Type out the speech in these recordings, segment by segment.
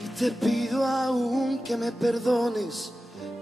Y te pido aún que me perdones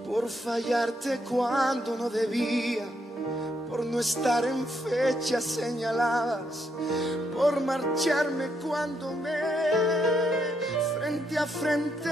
por fallarte cuando no debía, por no estar en fechas señaladas, por marcharme cuando me frente a frente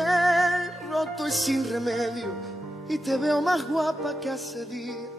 roto y sin remedio. Y te veo más guapa que hace días